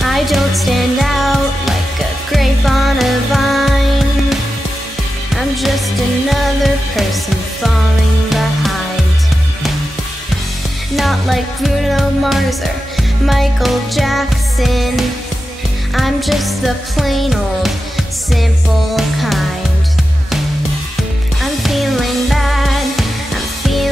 I don't stand out like a grape on a vine. I'm just another person falling behind. Not like Bruno Mars or Michael Jackson. I'm just the plain old simple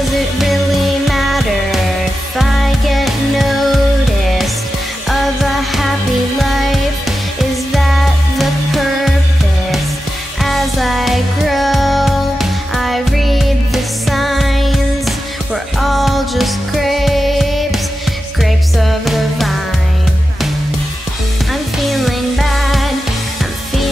Does it really matter if I get noticed of a happy life? Is that the purpose? As I grow, I read the signs. We're all just grapes,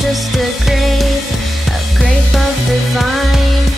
just a grape, a grape of the vine,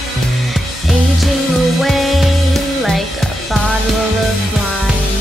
aging away like a bottle of wine.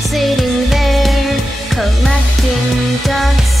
Sitting there, collecting dust,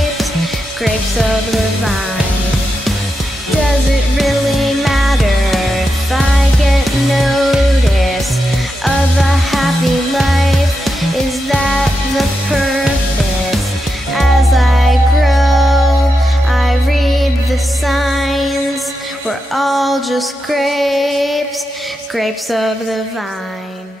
Noticed of a happy life? Is that the purpose? As I grow, I read the signs. We're all just grapes, grapes of the vine.